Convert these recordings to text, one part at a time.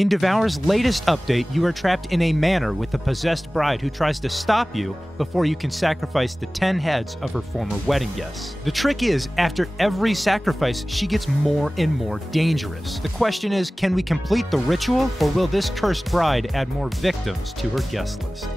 In Devour's latest update, you are trapped in a manor with a possessed bride who tries to stop you before you can sacrifice the 10 heads of her former wedding guests. The trick is, after every sacrifice, she gets more and more dangerous. The question is, can we complete the ritual, or will this cursed bride add more victims to her guest list?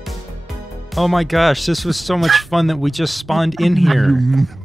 Oh my gosh, this was so much fun that we just spawned in here.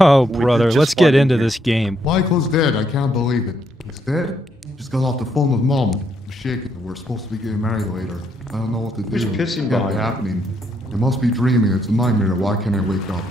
Oh, brother, let's get into here. this game. Michael's dead. I can't believe it. He's dead? Just got off the phone with mom. I'm shaking. We're supposed to be getting married later. I don't know what to do. Who's pissing It can't behind be happening. I must be dreaming. It's a nightmare. Why can't I wake up?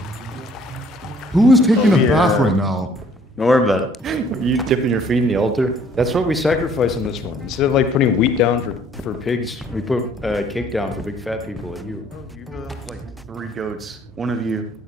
Who is taking Oh, a bath right now? Don't worry about it. You dipping your feet in the altar? That's what we sacrifice on this one. Instead of like putting wheat down for, for pigs, we put uh, cake down for big fat people like you. You have like three goats. One of you.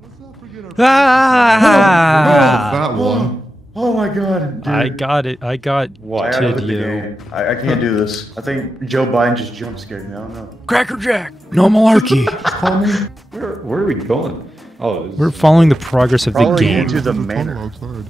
Let's not forget our Ah! that one. Oh my god. Dude. I got it. I got I gotta did the you. game. I, I can't do this. I think Joe Biden just jump scared me. I don't know. Cracker Jack. No malarkey. Call me. Where, where are we going? Oh, this We're following the progress of the game. into the There's a tunnel manor.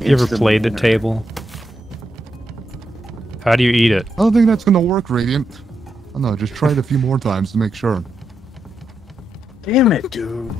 You ever the played the table? How do you eat it? I don't think that's gonna work, Radiant. I don't know. Just try it a few more times to make sure. Damn it, dude.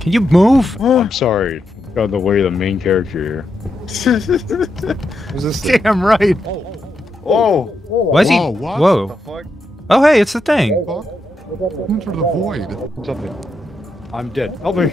Can you move? Oh, I'm sorry. Got the way of the main character here. What's this thing? Damn right. Oh, oh. Was he? Whoa, what? Whoa. the fuck? Oh, hey, it's the thing. Fuck. Enter the void. Something. I'm dead. Help me.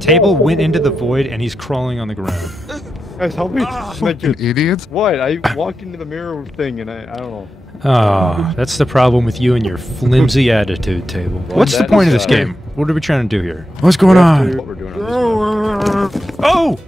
Table went into the void and he's crawling on the ground. Guys, help me. Thank you. Fucking idiots. What? I walked into the mirror thing and I, I don't know. Oh, that's the problem with you and your flimsy attitude, Table. What's the that point of this uh, game? What are we trying to do here? What's going What we're doing on this Oh!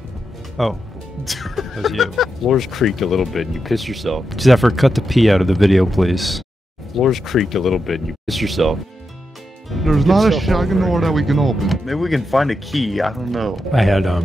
Oh. That was you. Floors creaked a little bit and you pissed yourself. Zephyr, cut the P out of the video, please. Floors creaked a little bit and you pissed yourself. There's not a yourself shotgun door that we can open. Maybe we can find a key. I don't know. I had um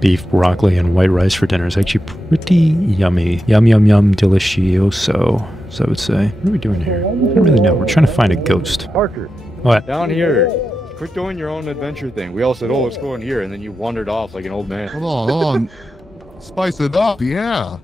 beef, broccoli, and white rice for dinner. It's actually pretty yummy. Yum yum yum delicioso. So I would say. What are we doing here? I don't really know. We're trying to find a ghost. Parker, What? down here. Quit doing your own adventure thing. We all said, oh, let's go in here. And then you wandered off like an old man. Hold on, hold on. Spice it up, yeah.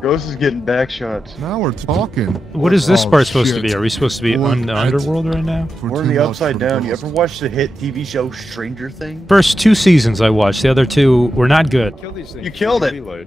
Ghost is getting back shots. Now we're talking. What is this Oh, part supposed to be? Are we supposed to be Well, on the that's- underworld right now? We're We're in the upside for the down. You ever watch the hit TV show Stranger Things? First two seasons I watched. The other two were not good. Kill these things. You killed Use it. UV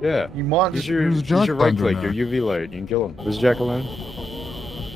Yeah. You mon- Use your, There's use your right click, there. your UV light. You can kill him. Was Jack alone?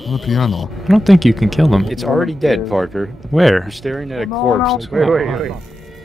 On the piano. I don't think you can kill them. It's already dead, Parker. Where? You're staring at a corpse. Wait, wait, wait.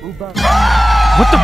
What the?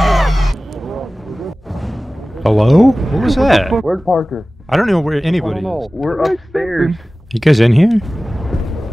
Hello? What was that? Where's Parker? I don't know where anybody is. We're upstairs. You guys in here?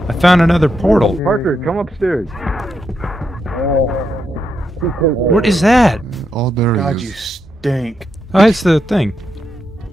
I found another portal. Parker, come upstairs. What is that? Oh, there God, is. you stink. Oh, it's the thing.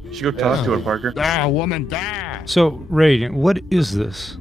You should go talk to her, Parker. Ah, woman, die! So, Radiant, what is this?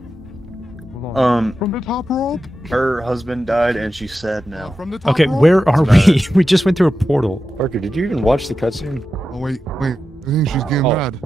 Hold on. Um, From the top rope? her husband died and she's sad now. From the top Okay, rope? where are we? We just went through a portal. Parker, did you even watch the cutscene? Oh, wait, wait. I think she's getting Oh. mad.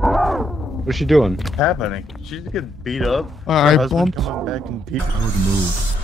What's she doing? What's happening? She's getting beat up. I her husband bumped- coming back and beat. I would move.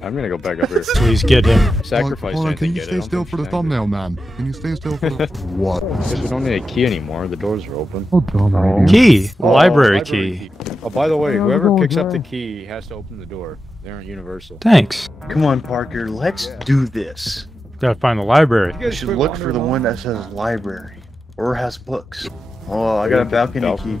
I'm gonna go back up here. Please get him. Sacrifice Hold on, can you get it. Stay still for the she's angry. thumbnail, man? Can you stay still for the... what? Guess we don't need a key anymore. The doors are open. Oh, dumb oh. idiot. Key. Oh, library key. Oh, by the way, Yeah, whoever go picks up the key has to open the door. They aren't universal. Thanks. Come on, Parker. Let's do this. Gotta find the library. You should look for the one that says library or has books. Oh, I got a balcony,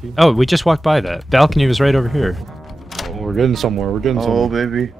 key. Oh, we just walked by that. Balcony was right over here. Oh, we're getting somewhere. We're getting somewhere. Oh, somewhere. baby.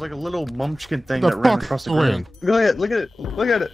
There's like a little munchkin thing The that ran across the away. ground. Look at it. Look at it. Look at it.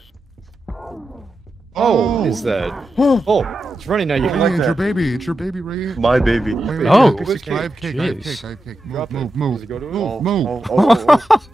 Oh, what is that? Oh, it's running now. You Hey, can like it's your baby. It's your baby right here. My baby. Wait, wait, Oh. wait, Which I have cake. I have Jeez. cake. I have cake. Move, Drop it. move, Does move. it go to it? Move, Oh, move. oh, oh, oh,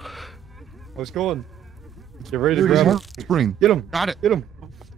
I was going. Get ready to Dude, grab him. spring. Get him. Got it. Get him.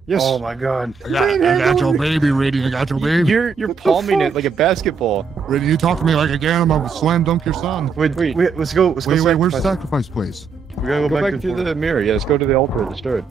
Yes. oh my god. I got, I got your baby, Rady. I got your baby. You're you're palming it like a basketball. Rady, you talk to me like a again. I'm gonna slam dunk your son. Wait, Wait. wait, let's go. Let's Wait, go wait, where's the sacrifice. sacrifice place? We gotta go, Go back, to through the. the mirror. Yeah, let's go to the altar at the start.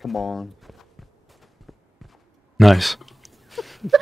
Come on. Nice.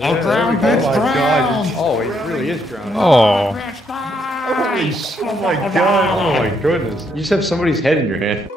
I'll drown, Oh bitch, my drown. god. Oh, it really is drowning. Oh. Holy oh my god. Oh my goodness. You just have somebody's head in your hand.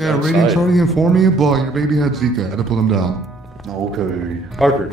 Was Yeah, outside. Radiant's already informed me, but your baby had Zika. I had to put him down. Okay. Parker,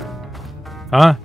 Huh?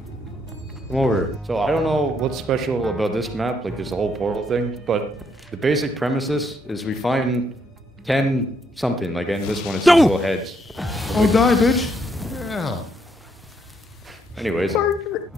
come over. So I don't know what's special about this map, like there's the whole portal thing, but the basic premises is we find 10 something, like in this one it's No! little heads. Oh, die, bitch. Yeah. Anyways,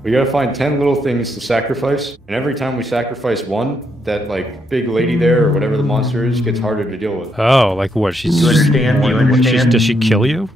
we gotta find 10 little things to sacrifice, and every time we sacrifice one, that like big lady there or whatever the monster is gets harder to deal with. Oh, like what? She's. You understand? You what, she's- understand? does she kill you?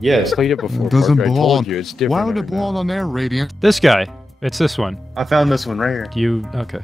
Yes, played it before. It doesn't Parker. I belong. told you it's different. Why would it every belong map. on there, Radiant? This guy. It's this one. I found this one right here. You okay?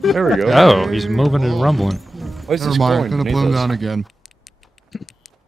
There we go. Oh, he's moving and rumbling. Why is Never mind. going? I'm gonna Beneath put him down again.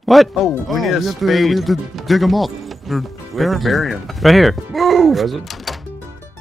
What? Oh, we Oh, need a oh, have to, we have to dig him up. Or We have to bury bury him. him. Right here. Move! Was it?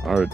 Alright.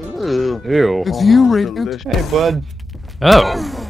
Ooh. Ew. It's you, Radiant. delicious. Hey, bud. Oh.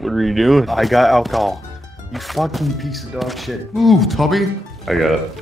What are you doing? I got alcohol. You fucking piece of dog shit. Move, Tubby. I got it.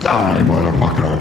Die, motherfucker.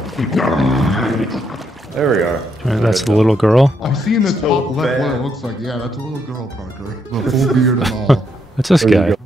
There we are. That's the little girl. I'm seeing the So top left what it looks like. Yeah, that's a little girl, Parker. The full beard and all. That's this There guy.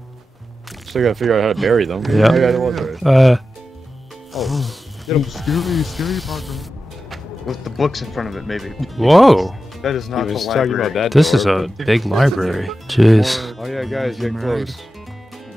Still gotta figure out how to bury them. Yeah. I got one. Uh. Oh. Ooh, scary, scary, Parker. With the books in front of it, maybe. Whoa. That is He not the was talking library. about that. This door, is a big library. Jeez. Oh yeah, guys, get Married. close.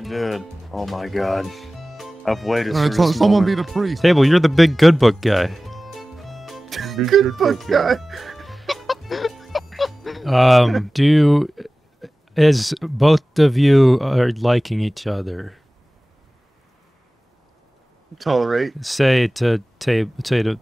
Dude. Oh my god. I've waited All right, so, this someone be the priest. Table, you're the big good book guy. Good book guy. Um, do you, is both of you are liking each other? Tolerate. Say to tab, say to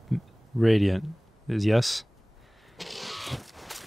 Radiant is yes.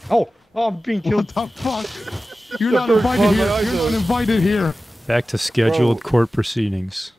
Oh, oh, I'm being What killed. the fuck? You're not invited here. You're not invited here. Back to scheduled court proceedings.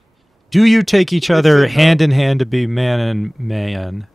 Do you take each other hand in hand to be man and man?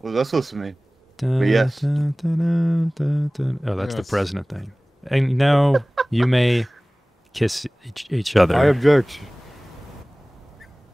What was that supposed to mean? Dun, yes. Oh, that's the president thing. And now you may kiss each, each other. I object.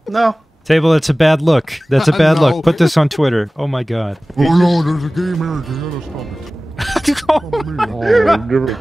No. Table, that's a bad look. That's a bad No. look. Put this on Twitter. Oh my god. Oh no, there's a gay marriage. You gotta stop it. Stop. Oh,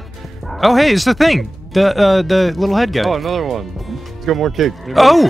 Oh, hey, it's the thing. The uh, the little head guy. oh, another one. Let's got more cake. Oh,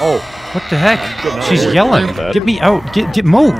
Oh, what the heck? She's yelling. Get me out. Get get move.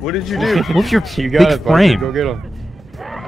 What did you do? Move your you big got it. Parker. frame. Go get him.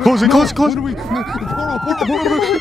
Close it, close it, close it. Portal, portal, portal, portal.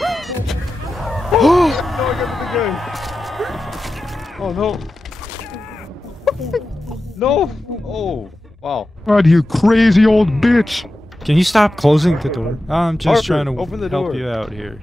No, I got the big guy. Oh no. No. Oh. Wow. God, you crazy old bitch. Can you stop closing the door? I'm just Parker, trying to open the help door. you out here.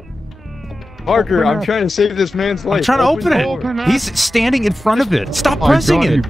Parker, I'm trying to save this man's life. I'm trying to open, the it. door. Open. He's standing in front of it. Stop I pressing got it.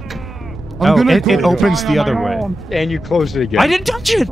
You. I'm Oh, gonna it- it opens the other way. And you closed it again. I didn't touch it.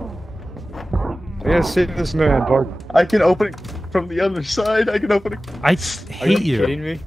I gotta save this man, Parker. I can open it from the other side. I can open it. I Are you hate you. kidding me?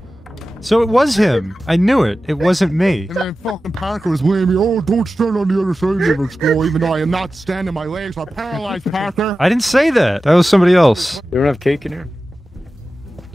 So it was him. I knew it. It wasn't me. And then fucking Parker was blaming me. Oh, don't stand on the other side of the school, even though I am not standing. My legs are paralyzed, Parker. I didn't say that. That was somebody else. They don't have cake in here.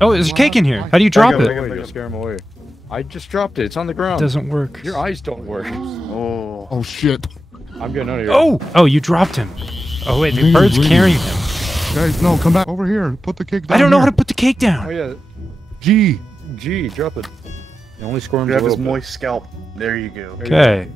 Oh, there's cake in here. How do you drop Back up, it? back Away, you'll scare him away. I just dropped it. It's on the ground. It doesn't work. Your eyes don't work. Oh. Oh shit. I'm getting out of here. Oh, oh, you dropped him. Oh wait, the Leave, bird's leave. carrying him. Guys, no, come back over here. Put the cake down I don't know how to put the cake down. Oh yeah. G. G, drop it. The only squirms a Grab his little bit. moist scalp. There you go. Okay.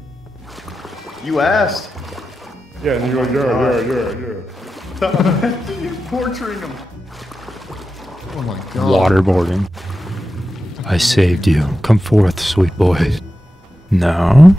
You asked. Yeah, and you're like, yeah, yeah, yeah, yeah. You're torturing him. Oh my god. Waterboarding. I saved you. Come forth, sweet boy. No.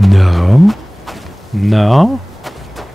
No. No.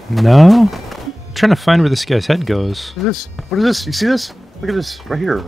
No. I'm trying to find where this guy's head goes. What is this? What is this? You see this? Look at this right here.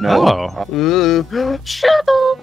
No. Oh. Uh, shut up.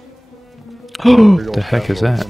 the heck is that?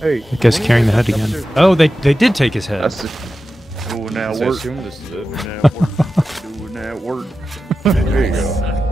Hey, I guess carrying the head again. Oh, they they did take his head. That's the doing that work. assume this is it. Doing that work. doing that work. There you go.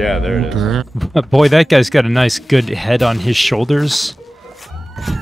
Yeah, there it is. Boy, that guy's got a nice good head on his shoulders.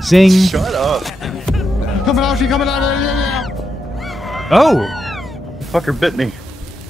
Zing. Shut up. Coming out, she coming out. Yeah, yeah. Oh, Fucker bit me.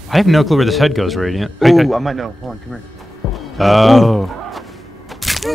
I have no clue where this head goes, Radiant. I- I- Ooh, I might know. Hold on, come here. Oh.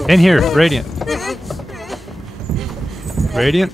In here, Radiant. Radiant.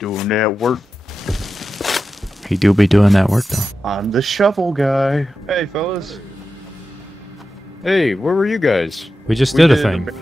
Doing that work. He do be doing that work though. I'm the shovel guy. Hey, fellas. Hey, where were you guys? We just We did a did a thing. bit-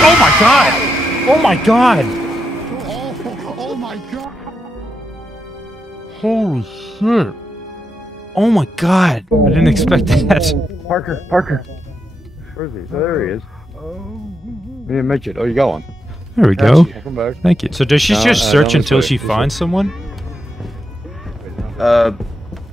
Oh my god! Oh my god! Oh, oh my god! Holy shit! Oh my god! I didn't expect that. Parker, Parker. Where is he? Oh, there he is. Me and Midget. Oh, you got one. There we go. Welcome back. Thank you. So does she No, just uh, search until way, she this way. finds someone? Uh,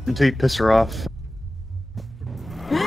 until you piss her off. Oh,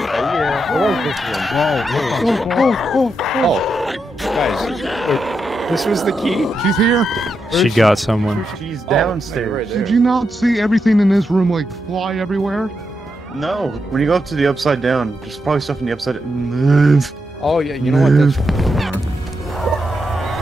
oh, oh, oh guys, wait, this was the key? She's here. She got someone. She's Oh, downstairs. right. Did you not see everything in this room like fly everywhere? No, when you go up to the upside down, there's probably stuff in the upside. Move. Oh, yeah, you know what? That's...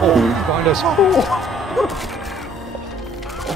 Oh, behind us.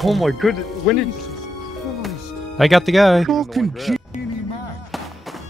Oh my goodness. When did... I got the guy. Fucking grab. Genie Mac.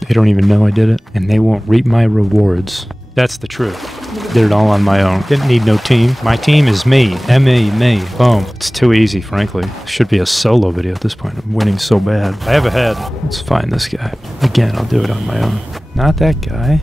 They don't even know I did it, and they won't reap my rewards. That's the truth. Did it all on my own. Didn't need no team. My team is me. M-E, me. Boom. It's too easy, frankly. Should be a solo video at this point. I'm winning so bad. I have a head. Let's find this guy. Again, I'll do it on my own. Not that guy.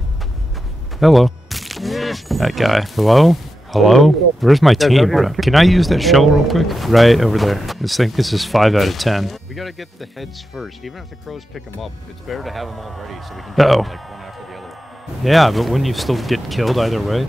Hello. That guy. Hello? Hello? Where's my team, bro? Can I use that shovel real quick? Right over there. This think this is 5 out of 10. We gotta get the heads first. Even if the crows pick them up, it's better to have them all ready so we can do Uh-oh. them like one after the other. Yeah, but wouldn't you still get killed either way?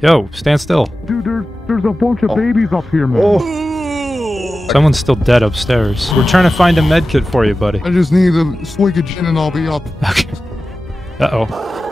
Yo, stand still. Dude, there's, there's a bunch of oh. babies up here, man. Oh, Someone's still dead upstairs. We're trying to find a med kit for you, buddy. I just need a swig of gin and I'll be up. Okay. Uh-oh.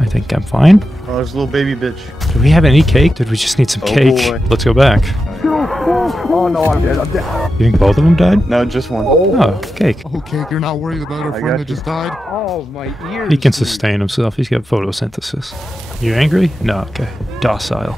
I think I'm fine. oh, there's a little baby bitch. Do we have any cake? Did we just need some Oh, cake? boy. Let's go back. Oh no, I'm dead. I'm dead. You think both of them died? No, just one. Oh, cake. Oh, okay, you're not worried about our I friend that you. just died? Oh, my ears. He can dude. sustain himself. He's got photosynthesis. You angry? No, okay. Docile.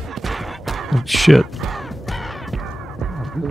Oh, shit. This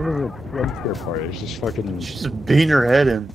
is a jump scare part. It's just fucking... Just beating her head in.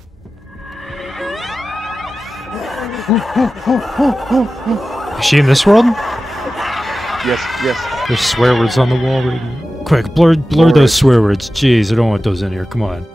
Is she in this world? Yes, yes. There's swear words on the wall. Right Quick, blur, blur Blur those it. swear words. Jeez, I don't want those in here. Come on.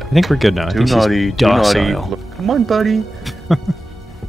I think we're good now. I Too think she's naughty. Too docile. naughty. Come on, buddy.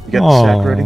You got the sack ready?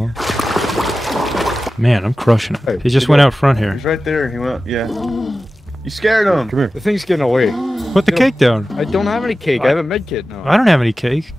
Man, I'm crushing it. Hey, he just went go. out front here. He's right there. He went. Yeah. You scared him. Come here. The thing's getting away. Put the Get cake down. I don't have any cake. I have a med kit now. I don't have any cake.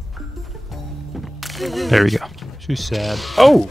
There we go. She's sad. Oh!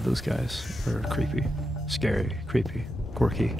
God, those guys are creepy. Scary, creepy, quirky,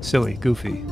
silly, goofy.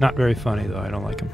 Not very funny, though. I don't like them.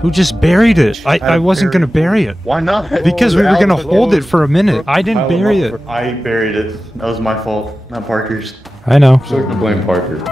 Who just buried it? I, I'd I wasn't going to bury it. Why not? Because we were going to hold it for a minute. I didn't pile 'em bury it. for- I buried it. That was my fault, not Parker's. I know. So I can blame Parker.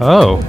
Oh.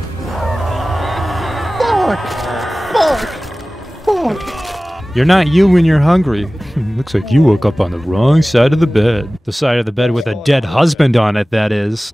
You're not you when you're hungry. Looks like you woke up on the wrong side of the bed. The side of the bed with a dead husband on it, that is.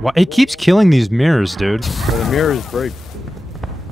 Why, it keeps killing these mirrors, dude. So the mirrors break.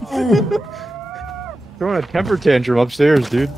Throwing a temper tantrum upstairs, dude.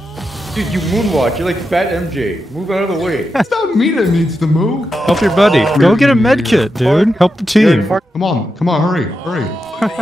Dude, you moonwalk. You're like fat MJ. Move out of the way. It's not me that needs to move. Help your buddy. Go get a med kit, dude. Help the team. Come on, come on, hurry, hurry.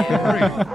hurry.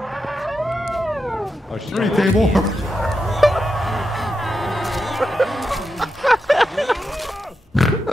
Oh, shit. Table.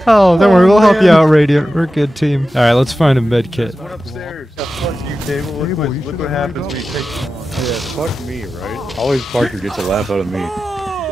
Oh, don't worry. We'll help you out, Radiant. We're a good team. All right, let's find a med kit. Went upstairs. Yeah, fuck you, table. Look, Table, what, look what happens when you take them on. Yeah, fuck me, right? Always Parker gets a laugh out of me.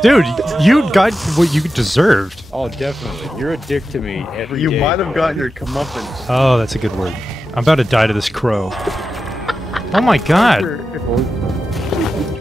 Dude, you got what you deserved. Oh, definitely. You're a dick to me every You day, might have bro. gotten your comeuppance. Oh, that's a good word. I'm about to die to this crow. Oh my god.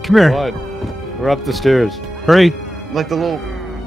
Come here. We're up the stairs. Hurry. Like the little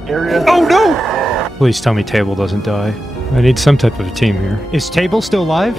area. Oh no! Please tell me Table doesn't die. I need some type of a team here. Is Table still alive?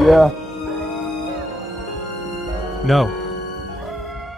Yeah. No.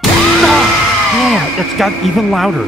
Man, it's got even louder.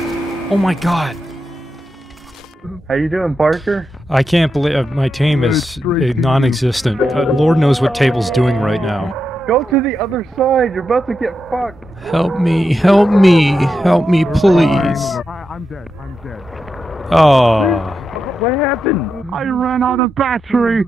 Oh my god. How you doing, Parker? I can't believe uh, my team is uh, non-existent. Uh, Lord knows what Table's doing right now. Go to the other side. You're about to get fucked. Help me, help me, help me, please. I, I'm dead. I'm dead. Oh. What happened? I ran out of battery.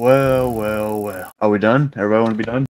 Well, well, well. Are we done? Everybody want to be done?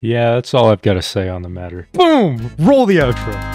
Yeah, that's all I've got to say on the matter. Boom! Roll the outro.